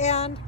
and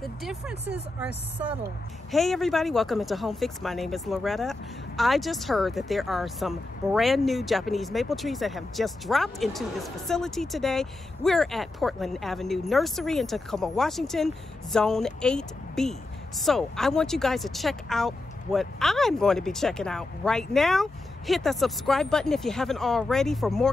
the differences are subtle. Hey everybody, welcome into Home Fix. My name is Loretta. I just heard that there are some brand new Japanese maple trees that have just dropped into this facility today. We're at Portland Avenue Nursery in Tacoma, Washington, Zone 8B. So I want you guys to check out what I'm going to be checking out right now. Hit that subscribe button if you haven't already for more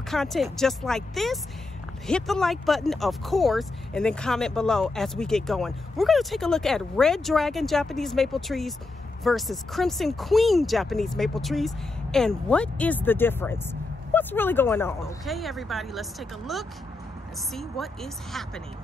content just like this hit the like button, of course, and then comment below as we get going. We're going to take a look at Red Dragon Japanese maple trees versus Crimson Queen Japanese maple trees and what is the difference? What's really going on? Okay, everybody, let's take a look and see what is happening.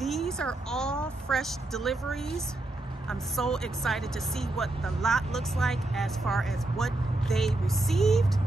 These are all fresh deliveries. I'm so excited to see what the lot looks like as far as what they received.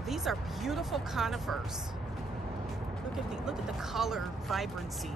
Now these are beautiful conifers. Look at the look at the color vibrancy.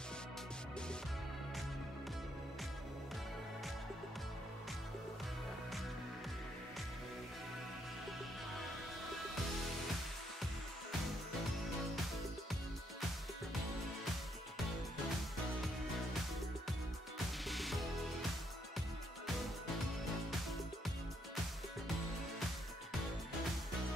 Bye.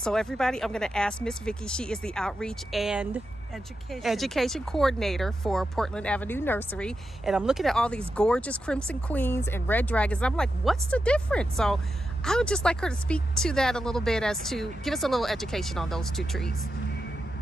So everybody, I'm going to ask Miss Vicki. She is the outreach and Education. education coordinator for Portland Avenue Nursery. And I'm looking at all these gorgeous Crimson Queens and Red Dragons. And I'm like, what's the difference? So I would just like her to speak to that a little bit as to give us a little education on those two trees.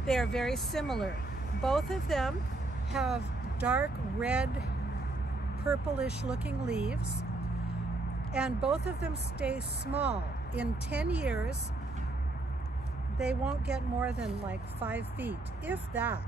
They are very similar. Both of them have dark red, purplish looking leaves, and both of them stay small. In 10 years, they won't get more than like five feet, if that.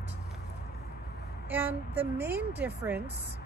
And the main difference,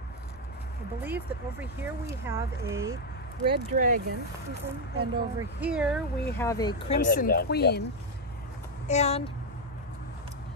I believe that over here we have a red dragon, and over here we have a crimson queen. And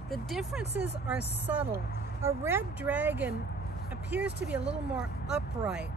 the differences are subtle. A red dragon appears to be a little more upright,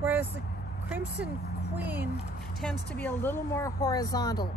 whereas the crimson queen tends to be a little more horizontal.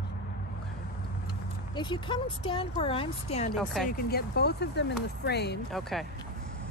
If you come and stand where I'm standing so you can get both of them in the frame, Okay.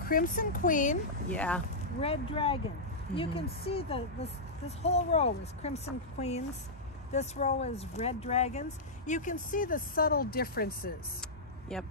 crimson queen, Yeah. red dragon. You mm-hmm. can see the this this whole row is crimson queens. This row is red dragons. You can see the subtle differences. Yep.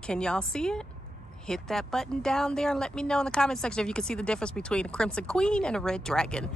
Can y'all see it? Hit that button down there and let me know in the comment section if you can see the difference between a Crimson Queen and a Red Dragon.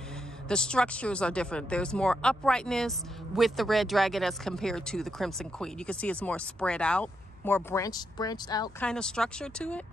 The structures are different. There's more uprightness with the Red Dragon as compared to the Crimson Queen. You can see it's more spread out, more branched, branched out kind of structure to it.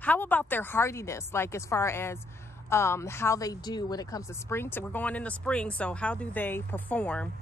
How about their hardiness? Like as far as um, how they do when it comes to spring. So we're going into spring. So how do they perform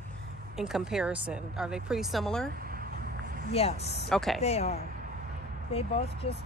in comparison? Are they pretty similar? Yes. Okay. They are. They both just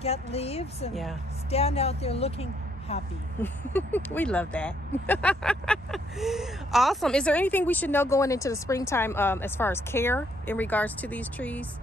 get leaves and Yeah. stand out there looking happy. We love that. awesome. Is there anything we should know going into the springtime um, as far as care in regards to these trees?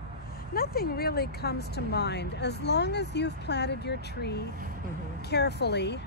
Nothing really comes to mind. As long as you've planted your tree Mm-hmm. carefully,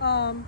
um,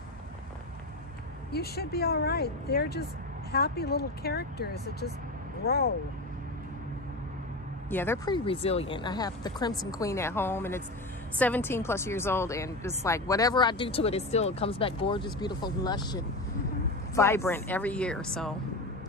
you should be all right. They're just happy little characters that just grow. Yeah, they're pretty resilient. I have the Crimson Queen at home and it's 17 plus years old and it's like whatever I do to it, it still comes back gorgeous, beautiful, lush and mm-hmm. vibrant every year. So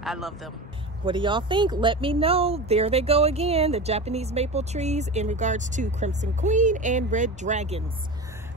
I love them. What do y'all think? Let me know. There they go again, the Japanese maple trees in regards to Crimson Queen and Red Dragons.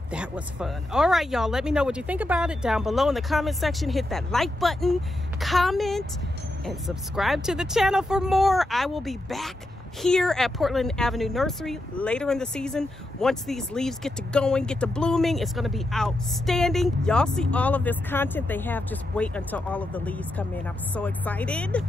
That was fun. All right, y'all, let me know what you think about it down below in the comment section. Hit that like button, comment, and subscribe to the channel for more. I will be back here at Portland Avenue Nursery later in the season. Once these leaves get to going, get to blooming, it's gonna be outstanding. Y'all see all of this content they have, just wait until all of the leaves come in. I'm so excited.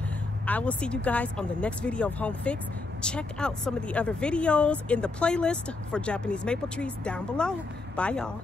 I will see you guys on the next video of Home Fix. Check out some of the other videos in the playlist for Japanese maple trees down below. Bye y'all.